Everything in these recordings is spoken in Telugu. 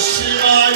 शिवाय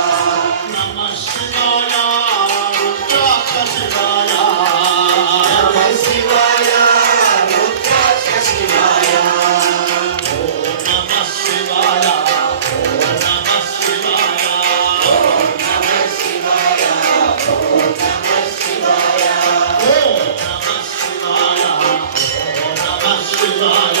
శివాయ.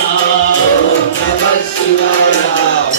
శివాయ